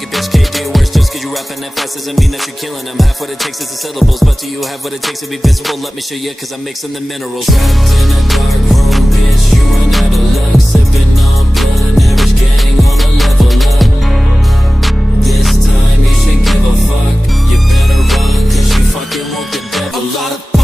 your bitch can't do worse. Just cause you rapping that fast doesn't mean that you're killing them Half what it takes is the syllables But do you have what it takes to be visible? Let me show you cause I'm mixing the minerals. Trapped in a dark room, bitch, you run out of luck Sipping on blood, average gang on a level up. This time you should give a fuck. You better run cause you fucking woke the A devil lot of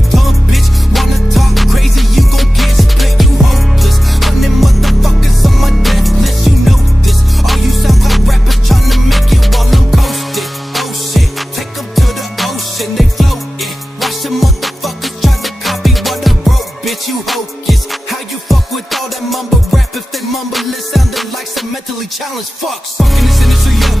mentally challenged fucks? Fucking this industry up,